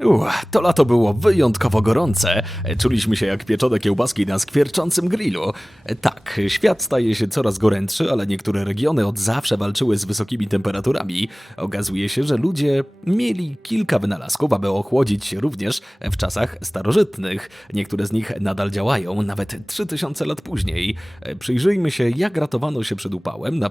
Uch, to lato było wyjątkowo gorące. Czuliśmy się jak pieczone kiełbaski na skwierczącym grillu. Tak, świat staje się coraz gorętszy, ale niektóre regiony od zawsze walczyły z wysokimi temperaturami. Okazuje się, że ludzie mieli kilka wynalazków, aby ochłodzić się również w czasach starożytnych. Niektóre z nich nadal działają, nawet 3000 lat później. Przyjrzyjmy się, jak ratowano się przed upałem na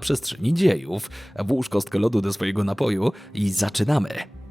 przestrzeni dziejów. Włóż kostkę lodu do swojego napoju i zaczynamy.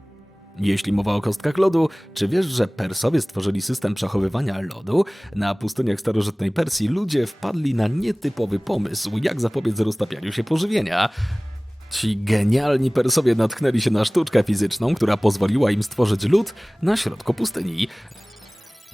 Jeśli mowa o kostkach lodu, czy wiesz, że Persowie stworzyli system przechowywania lodu? Na pustyniach starożytnej Persji ludzie wpadli na nietypowy pomysł, jak zapobiec roztapianiu się pożywienia. Ci genialni Persowie natknęli się na sztuczkę fizyczną, która pozwoliła im stworzyć lód na środku pustyni.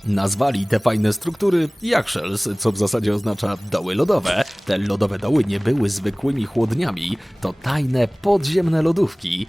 Nazwali te fajne struktury Yakshells, co w zasadzie oznacza doły lodowe. Te lodowe doły nie były zwykłymi chłodniami, to tajne podziemne lodówki.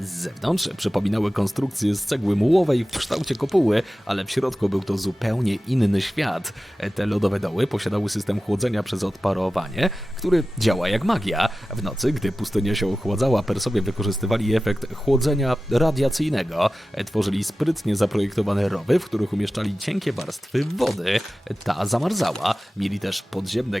Z zewnątrz przypominały konstrukcje z cegły mułowej w kształcie kopuły, ale w środku był to zupełnie inny świat. Te lodowe doły posiadały system chłodzenia przez odparowanie, który działa jak magia. W nocy, gdy pustynia się ochładzała, Persowie wykorzystywali efekt chłodzenia radiacyjnego. Tworzyli sprytnie zaprojektowane rowy, w których umieszczali cienkie warstwy wody. Ta zamarzała. Mieli też podziemne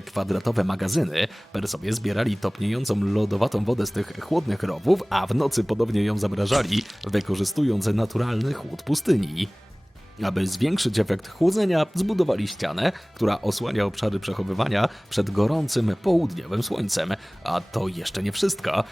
kwadratowe magazyny. Persowie zbierali topniejącą lodowatą wodę z tych chłodnych rowów, a w nocy podobnie ją zamrażali, wykorzystując naturalny chłód pustyni. Aby zwiększyć efekt chłodzenia, zbudowali ścianę, która osłania obszary przechowywania przed gorącym południowym słońcem. A to jeszcze nie wszystko.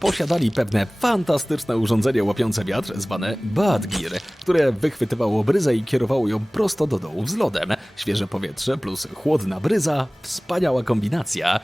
Posiadali pewne fantastyczne urządzenie łapiące wiatr zwane Badgir, które wychwytywało bryzę i kierowało ją prosto do dołów z lodem. Świeże powietrze plus chłodna bryza wspaniała kombinacja.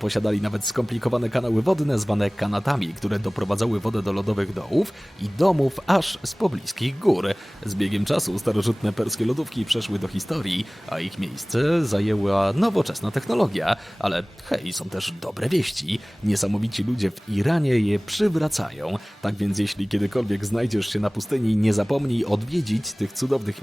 Posiadali nawet skomplikowane kanały wodne zwane kanatami, które doprowadzały wodę do lodowych dołów i domów aż z pobliskich gór. Z biegiem czasu starożytne perskie lodówki przeszły do historii, a ich miejsce zajęła nowoczesna technologia. Ale hej, są też dobre wieści. Niesamowici ludzie w Iranie je przywracają. Tak więc jeśli kiedykolwiek znajdziesz się na pustyni, nie zapomnij odwiedzić tych cudownych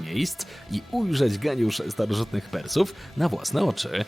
miejsc i ujrzeć geniusz starożytnych Persów na własne oczy.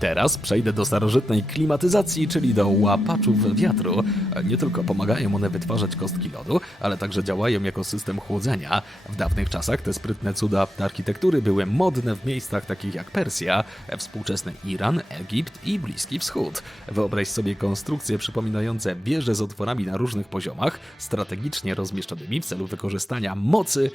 Teraz przejdę do starożytnej klimatyzacji, czyli do łapaczów wiatru. Nie tylko pomagają one wytwarzać kostki lodu, ale także działają jako system chłodzenia. W dawnych czasach te sprytne cuda architektury były modne w miejscach takich jak Persja, współczesny Iran, Egipt i Bliski Wschód. Wyobraź sobie konstrukcje przypominające wieże z otworami na różnych poziomach, strategicznie rozmieszczonymi w celu wykorzystania mocy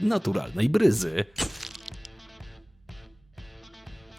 naturalnej bryzy.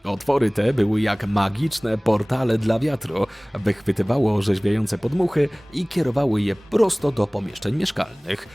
Otwory te były jak magiczne portale dla wiatru, wychwytywały orzeźwiające podmuchy i kierowały je prosto do pomieszczeń mieszkalnych.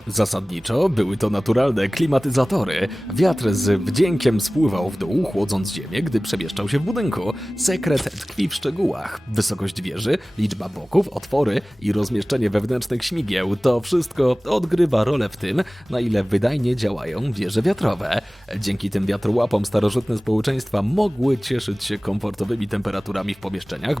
Zasadniczo były to naturalne klimatyzatory. Wiatr z wdziękiem spływał w dół, chłodząc ziemię, gdy przemieszczał się w budynku. Sekret tkwi w szczegółach. Wysokość wieży, liczba boków, otwory i rozmieszczenie wewnętrznych śmigieł to wszystko odgrywa rolę w tym, na ile wydajnie działają wieże wiatrowe. Dzięki tym wiatrołapom starożytne społeczeństwa mogły cieszyć się komfortowymi temperaturami w pomieszczeniach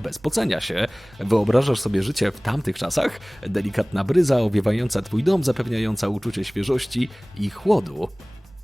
bez pocenia się. Wyobrażasz sobie życie w tamtych czasach? Delikatna bryza owiewająca twój dom, zapewniająca uczucie świeżości i chłodu.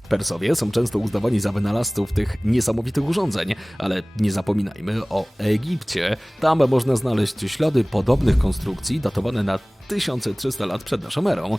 Persowie są często uznawani za wynalazców tych niesamowitych urządzeń, ale nie zapominajmy o Egipcie. Tam można znaleźć ślady podobnych konstrukcji datowane na 1300 lat przed naszą erą.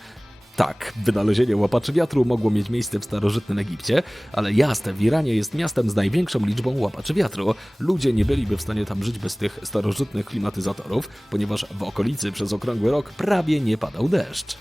Tak, wynalezienie łapaczy wiatru mogło mieć miejsce w starożytnym Egipcie, ale Jazd w Iranie jest miastem z największą liczbą łapaczy wiatru. Ludzie nie byliby w stanie tam żyć bez tych starożytnych klimatyzatorów, ponieważ w okolicy przez okrągły rok prawie nie padał deszcz.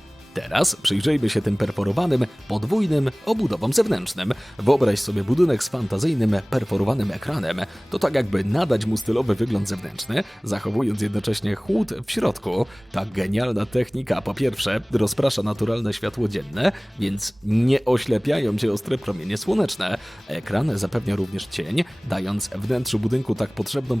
Teraz przyjrzyjmy się tym perforowanym, podwójnym obudowom zewnętrznym. Wyobraź sobie budynek z fantazyjnym, perforowanym ekranem. To tak jakby nadać mu stylowy wygląd zewnętrzny, zachowując jednocześnie chłód w środku. Ta genialna technika po pierwsze rozprasza naturalne światło dzienne, więc nie oślepiają cię ostre promienie słoneczne. Ekran zapewnia również cień, dając wnętrzu budynku tak potrzebną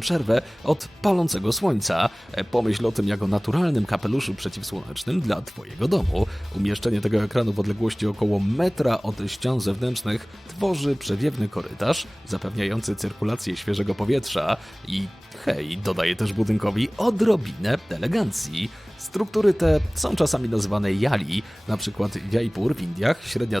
przerwę od palącego słońca. Pomyśl o tym jako naturalnym kapeluszu przeciwsłonecznym dla twojego domu. Umieszczenie tego ekranu w odległości około metra od ścian zewnętrznych tworzy przewiewny korytarz zapewniający cyrkulację świeżego powietrza i hej, dodaje też budynkowi odrobinę elegancji. Struktury te są czasami nazywane jali, na przykład w Jaipur w Indiach średnia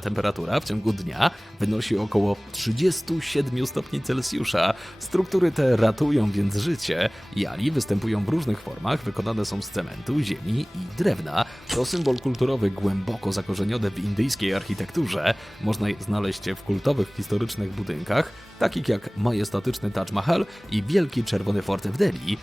temperatura w ciągu dnia wynosi około 37 stopni Celsjusza. Struktury te ratują więc życie. Jali występują w różnych formach, wykonane są z cementu, ziemi i drewna. To symbol kulturowy głęboko zakorzeniony w indyjskiej architekturze. Można je znaleźć w kultowych historycznych budynkach, takich jak majestatyczny Taj Mahal i wielki czerwony fort w Delhi.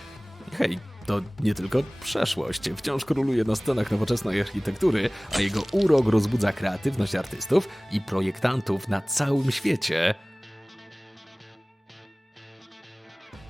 Hej, to nie tylko przeszłość. Wciąż króluje na scenach nowoczesnej architektury, a jego urok rozbudza kreatywność artystów i projektantów na całym świecie.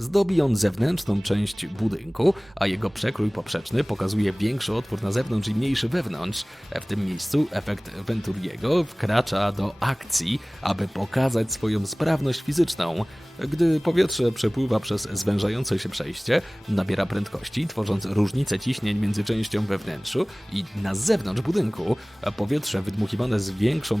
Zdobi on zewnętrzną część budynku, a jego przekrój poprzeczny pokazuje większy otwór na zewnątrz i mniejszy wewnątrz. W tym miejscu efekt Venturiego wkracza do akcji, aby pokazać swoją sprawność fizyczną. Gdy powietrze przepływa przez zwężające się przejście, nabiera prędkości, tworząc różnicę ciśnień między częścią we wnętrzu i na zewnątrz budynku. Powietrze wydmuchiwane z większą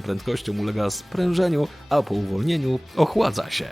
prędkością ulega sprężeniu, a po uwolnieniu ochładza się.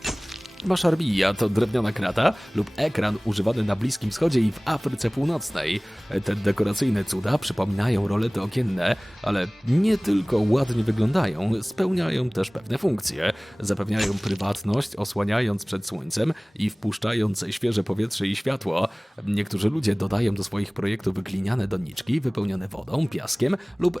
Maszarbija to drewniana krata lub ekran używany na Bliskim Wschodzie i w Afryce Północnej. Te dekoracyjne cuda przypominają rolety okienne, ale nie tylko ładnie wyglądają, spełniają też pewne funkcje. Zapewniają prywatność, osłaniając przed słońcem i wpuszczając świeże powietrze i światło. Niektórzy ludzie dodają do swoich projektów gliniane doniczki wypełnione wodą, piaskiem lub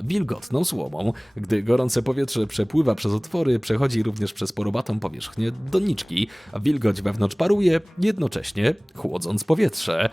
wilgotną słomą. Gdy gorące powietrze przepływa przez otwory, przechodzi również przez porobatą powierzchnię doniczki, a wilgoć wewnątrz paruje, jednocześnie chłodząc powietrze.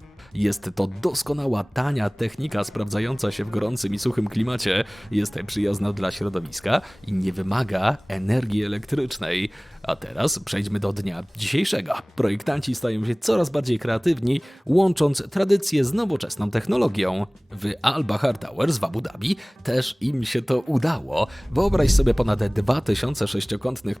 Jest to doskonała, tania technika sprawdzająca się w gorącym i suchym klimacie. Jest przyjazna dla środowiska i nie wymaga energii elektrycznej. A teraz przejdźmy do dnia dzisiejszego. Projektanci stają się coraz bardziej kreatywni, łącząc tradycję z nowoczesną technologią. W Al Bahar Towers w Abu Dhabi też im się to udało. Wyobraź sobie ponad 2000 sześciokątnych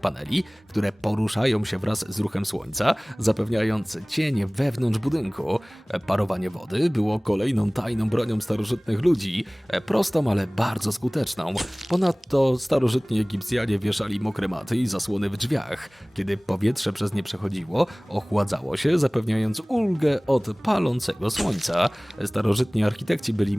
paneli, które poruszają się wraz z ruchem słońca, zapewniając cień wewnątrz budynku. Parowanie wody było kolejną tajną bronią starożytnych ludzi, prostą, ale bardzo skuteczną. Ponadto starożytni Egipcjanie wieszali mokre maty i zasłony w drzwiach. Kiedy powietrze przez nie przechodziło, ochładzało się, zapewniając ulgę od palącego słońca. Starożytni architekci byli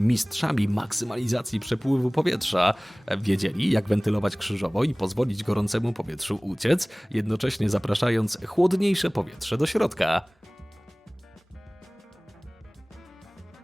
mistrzami maksymalizacji przepływu powietrza. Wiedzieli, jak wentylować krzyżowo i pozwolić gorącemu powietrzu uciec, jednocześnie zapraszając chłodniejsze powietrze do środka.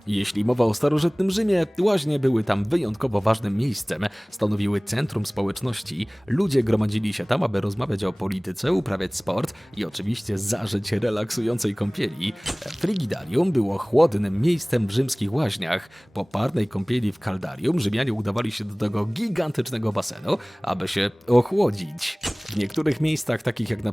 Jeśli mowa o starożytnym Rzymie, łaźnie były tam wyjątkowo ważnym miejscem, stanowiły centrum społeczności. Ludzie gromadzili się tam, aby rozmawiać o polityce, uprawiać sport i oczywiście zażyć relaksującej kąpieli. Frigidarium było chłodnym miejscem w rzymskich łaźniach. Po parnej kąpieli w Kaldarium Rzymianie udawali się do tego gigantycznego basenu, aby się ochłodzić. W niektórych miejscach, takich jak na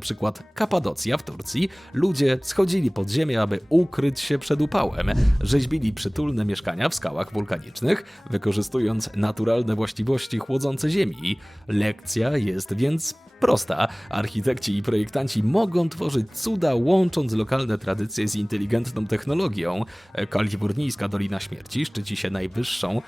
przykład Kapadocja w Turcji, ludzie schodzili pod ziemię, aby ukryć się przed upałem. Rzeźbili przytulne mieszkania w skałach wulkanicznych, wykorzystując naturalne właściwości chłodzące Ziemi. Lekcja jest więc prosta. Architekci i projektanci mogą tworzyć cuda, łącząc lokalne tradycje z inteligentną technologią. Kalifornijska Dolina Śmierci szczyci się najwyższą,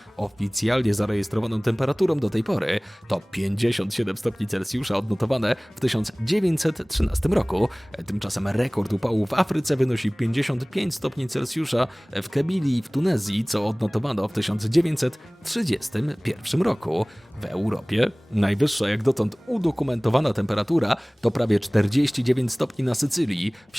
oficjalnie zarejestrowaną temperaturą do tej pory. To 57 stopni Celsjusza odnotowane w 1913 roku. Tymczasem rekord upału w Afryce wynosi 55 stopni Celsjusza w Kebilii w Tunezji, co odnotowano w 1931 roku. W Europie najwyższa jak dotąd udokumentowana temperatura to prawie 49 stopni na Sycylii w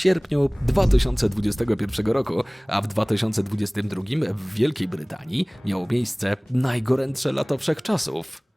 sierpniu 2021 roku, a w 2022 w Wielkiej Brytanii miało miejsce najgorętsze lato wszechczasów.